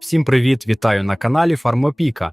Всім привіт, вітаю на каналі Фармопіка.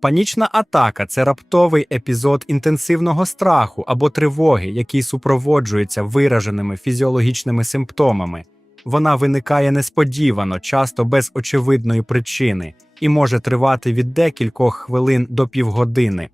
Панічна атака це раптовий епізод інтенсивного страху або тривоги, який супроводжується вираженими фізіологічними симптомами. Вона виникає несподівано, часто без очевидної причини, і може тривати від декількох хвилин до півгодини.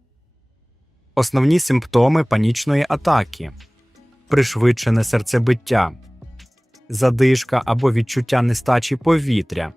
Основні симптоми панічної атаки: пришвидшене серцебиття, задишка або відчуття нестачі повітря,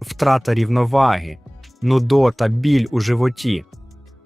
втрата рівноваги, нудота, біль у животі,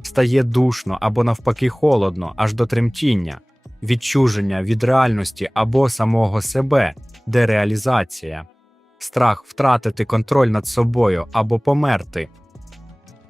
стає душно або навпаки холодно аж до тремтіння, відчуження від реальності або самого себе, дереалізація, страх втратити контроль над собою або померти.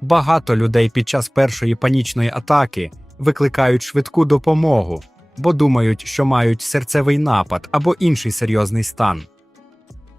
Багато людей під час першої панічної атаки викликають швидку допомогу, бо думають, що мають серцевий напад або інший серйозний стан.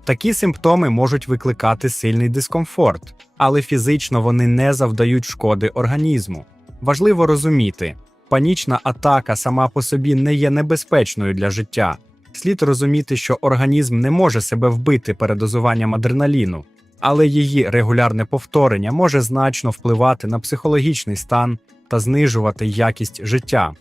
Такі симптоми можуть викликати сильний дискомфорт, але фізично вони не завдають шкоди організму. Важливо розуміти, панічна атака сама по собі не є небезпечною для життя. Слід розуміти, що організм не може себе вбити передозуванням адреналіну, але її регулярне повторення може значно впливати на психологічний стан та знижувати якість життя.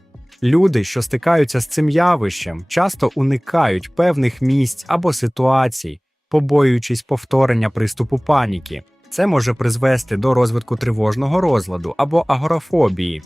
Люди, що стикаються з цим явищем, часто уникають певних місць або ситуацій, побоюючись повторення приступу паніки. Це може призвести до розвитку тривожного розладу або агорафобії.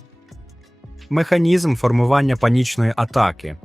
Механізм формування панічної атаки.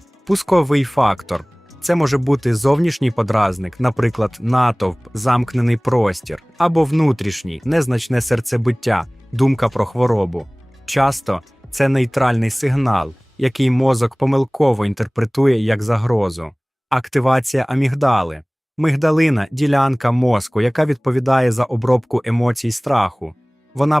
Пусковий фактор. Це може бути зовнішній подразник, наприклад, натовп, замкнений простір, або внутрішній, незначне серцебиття, думка про хворобу. Часто це нейтральний сигнал, який мозок помилково інтерпретує як загрозу. Активація амігдали. Мигдалина ділянка мозку, яка відповідає за обробку емоцій страху. Вона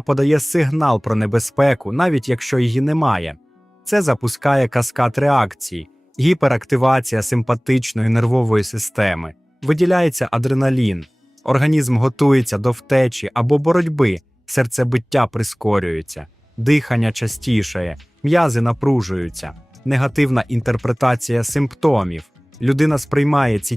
подає сигнал про небезпеку, навіть якщо її немає. Це запускає каскад реакцій, гіперактивація симпатичної нервової системи, виділяється адреналін, організм готується до втечі або боротьби, серцебиття прискорюється, дихання частішає, м'язи напружуються, негативна інтерпретація симптомів. Людина сприймає ці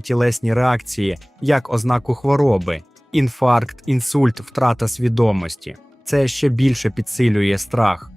тілесні реакції як ознаку хвороби, інфаркт, інсульт, втрата свідомості. Це ще більше підсилює страх.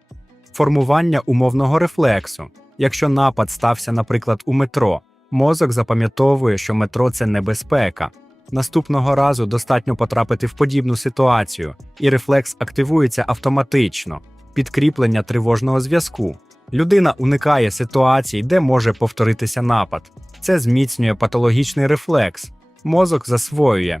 Формування умовного рефлексу. Якщо напад стався, наприклад, у метро, мозок запам'ятовує, що метро це небезпека. Наступного разу достатньо потрапити в подібну ситуацію, і рефлекс активується автоматично, підкріплення тривожного зв'язку. Людина уникає ситуацій, де може повторитися напад. Це зміцнює патологічний рефлекс. Мозок засвоює,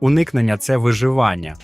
уникнення це виживання.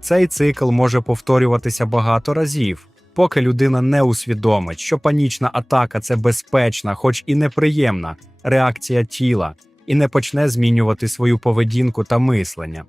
Цей цикл може повторюватися багато разів, поки людина не усвідомить, що панічна атака це безпечна, хоч і неприємна реакція тіла, і не почне змінювати свою поведінку та мислення.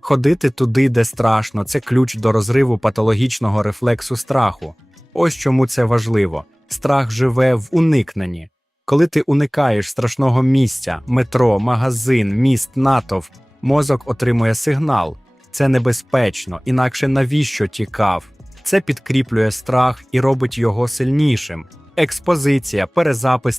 Ходити туди, де страшно, це ключ до розриву патологічного рефлексу страху. Ось чому це важливо. Страх живе в уникненні. Коли ти уникаєш страшного місця, метро, магазин, міст, натовп, мозок отримує сигнал. Це небезпечно, інакше навіщо тікав? Це підкріплює страх і робить його сильнішим. Експозиція, перезапис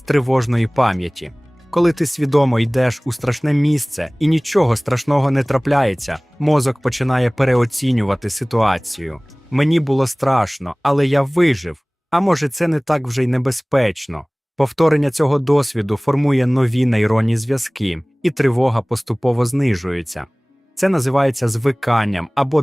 тривожної пам'яті. Коли ти свідомо йдеш у страшне місце і нічого страшного не трапляється, мозок починає переоцінювати ситуацію. Мені було страшно, але я вижив. А може, це не так вже й небезпечно. Повторення цього досвіду формує нові нейронні зв'язки, і тривога поступово знижується. Це називається звиканням або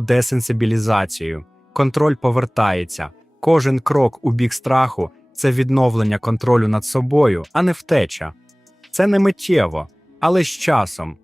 десенсибілізацією. Контроль повертається. Кожен крок у бік страху це відновлення контролю над собою, а не втеча. Це не миттєво, але з часом.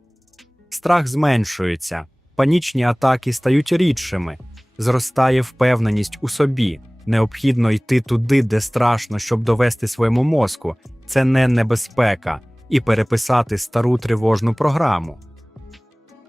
Страх зменшується, панічні атаки стають рідшими, зростає впевненість у собі. Необхідно йти туди, де страшно, щоб довести своєму мозку. Це не небезпека, і переписати стару тривожну програму.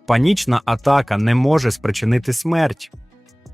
Панічна атака не може спричинити смерть.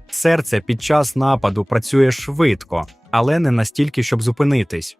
Серце під час нападу працює швидко, але не настільки, щоб зупинитись.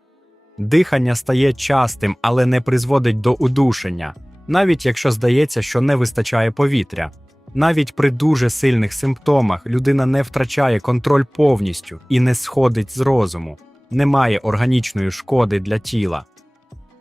Дихання стає частим, але не призводить до удушення, навіть якщо здається, що не вистачає повітря. Навіть при дуже сильних симптомах людина не втрачає контроль повністю і не сходить з розуму, немає органічної шкоди для тіла.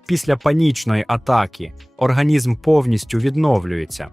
Після панічної атаки організм повністю відновлюється.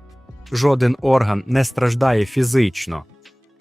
Жоден орган не страждає фізично.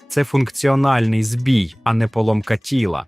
Це функціональний збій, а не поломка тіла.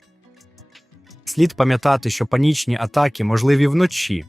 Слід пам'ятати, що панічні атаки можливі вночі,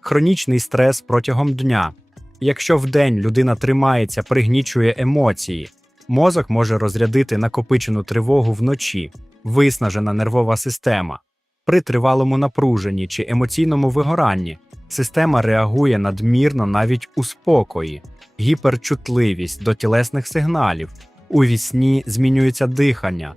хронічний стрес протягом дня. Якщо вдень людина тримається, пригнічує емоції, мозок може розрядити накопичену тривогу вночі, виснажена нервова система. При тривалому напруженні чи емоційному вигоранні система реагує надмірно навіть у спокої, гіперчутливість до тілесних сигналів. У вісні змінюється дихання,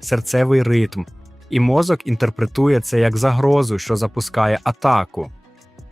серцевий ритм, і мозок інтерпретує це як загрозу, що запускає атаку.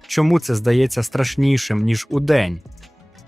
Чому це здається страшнішим, ніж у день?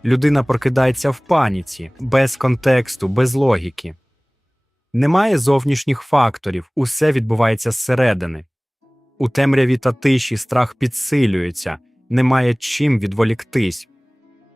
Людина прокидається в паніці, без контексту, без логіки. Немає зовнішніх факторів, усе відбувається зсередини. У темряві та тиші страх підсилюється, немає чим відволіктись.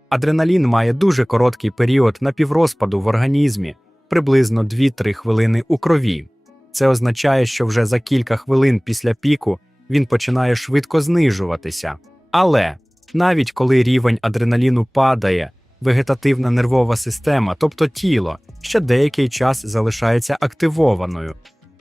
Адреналін має дуже короткий період напіврозпаду в організмі, приблизно 2-3 хвилини у крові. Це означає, що вже за кілька хвилин після піку він починає швидко знижуватися. Але навіть коли рівень адреналіну падає, вегетативна нервова система, тобто тіло, ще деякий час залишається активованою.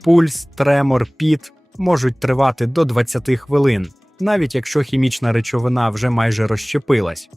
Пульс, тремор, піт можуть тривати до 20 хвилин, навіть якщо хімічна речовина вже майже розщепилась.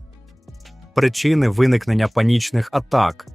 Причини виникнення панічних атак,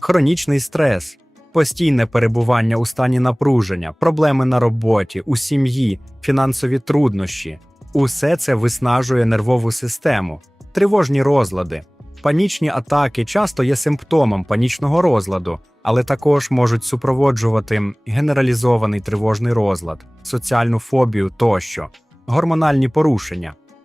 хронічний стрес, постійне перебування у стані напруження, проблеми на роботі, у сім'ї, фінансові труднощі. Усе це виснажує нервову систему, тривожні розлади. Панічні атаки часто є симптомом панічного розладу, але також можуть супроводжувати генералізований тривожний розлад, соціальну фобію тощо, гормональні порушення,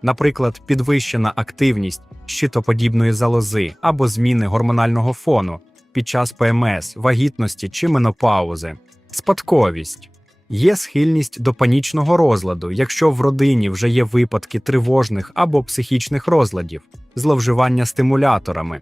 наприклад, підвищена активність щитоподібної залози або зміни гормонального фону під час ПМС, вагітності чи менопаузи, спадковість. Є схильність до панічного розладу, якщо в родині вже є випадки тривожних або психічних розладів, зловживання стимуляторами,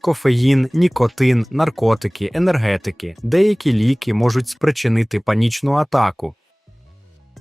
кофеїн, нікотин, наркотики, енергетики, деякі ліки можуть спричинити панічну атаку.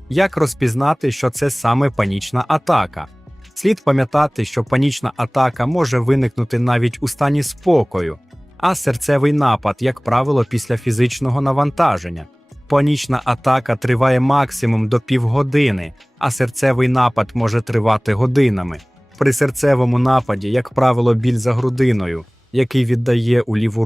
Як розпізнати, що це саме панічна атака? Слід пам'ятати, що панічна атака може виникнути навіть у стані спокою, а серцевий напад, як правило, після фізичного навантаження. Панічна атака триває максимум до півгодини, а серцевий напад може тривати годинами. При серцевому нападі, як правило, біль за грудиною, який віддає у ліву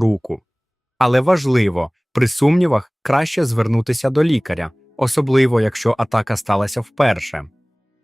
руку. Але важливо, при сумнівах краще звернутися до лікаря, особливо якщо атака сталася вперше.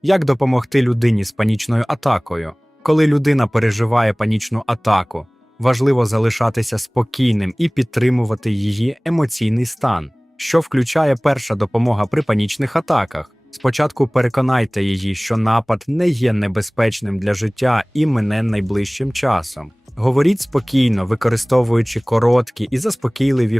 Як допомогти людині з панічною атакою? Коли людина переживає панічну атаку, важливо залишатися спокійним і підтримувати її емоційний стан що включає перша допомога при панічних атаках. Спочатку переконайте її, що напад не є небезпечним для життя і мене найближчим часом. Говоріть спокійно, використовуючи короткі і заспокійливі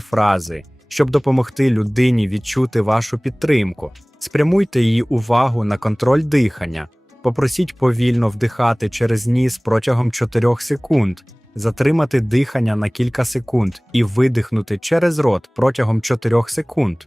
фрази, щоб допомогти людині відчути вашу підтримку. Спрямуйте її увагу на контроль дихання, попросіть повільно вдихати через ніс протягом 4 секунд затримати дихання на кілька секунд і видихнути через рот протягом 4 секунд.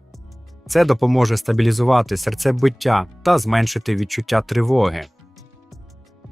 Це допоможе стабілізувати серцебиття та зменшити відчуття тривоги.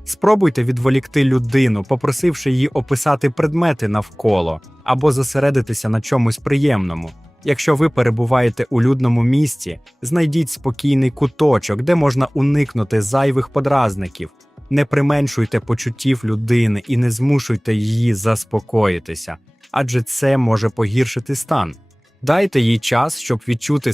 Спробуйте відволікти людину, попросивши її описати предмети навколо або зосередитися на чомусь приємному. Якщо ви перебуваєте у людному місці, знайдіть спокійний куточок, де можна уникнути зайвих подразників, не применшуйте почуттів людини і не змушуйте її заспокоїтися, адже це може погіршити стан. Дайте їй час, щоб відчути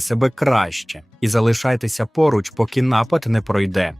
себе краще, і залишайтеся поруч, поки напад не пройде.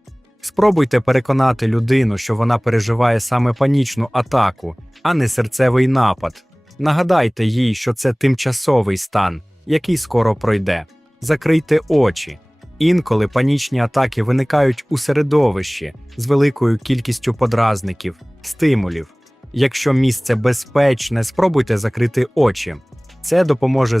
Спробуйте переконати людину, що вона переживає саме панічну атаку, а не серцевий напад. Нагадайте їй, що це тимчасовий стан, який скоро пройде. Закрийте очі. Інколи панічні атаки виникають у середовищі з великою кількістю подразників, стимулів. Якщо місце безпечне, спробуйте закрити очі. Це допоможе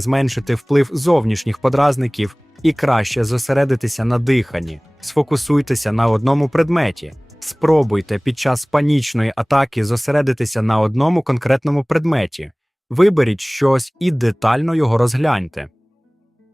зменшити вплив зовнішніх подразників і краще зосередитися на диханні. Сфокусуйтеся на одному предметі. Спробуйте під час панічної атаки зосередитися на одному конкретному предметі. Виберіть щось і детально його розгляньте.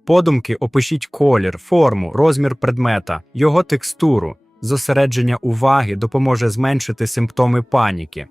Подумки опишіть колір, форму, розмір предмета, його текстуру. Зосередження уваги допоможе зменшити симптоми паніки.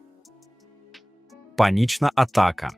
панічна атака.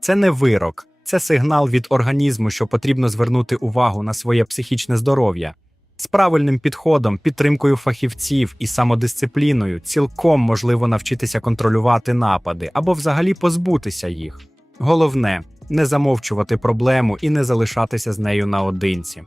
Це не вирок, це сигнал від організму, що потрібно звернути увагу на своє психічне здоров'я. З правильним підходом, підтримкою фахівців і самодисципліною цілком можливо навчитися контролювати напади або взагалі позбутися їх. Головне не замовчувати проблему і не залишатися з нею наодинці.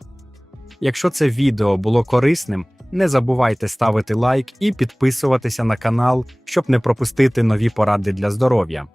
Якщо це відео було корисним, не забувайте ставити лайк і підписуватися на канал, щоб не пропустити нові поради для здоров'я.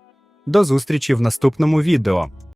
До зустрічі в наступному відео.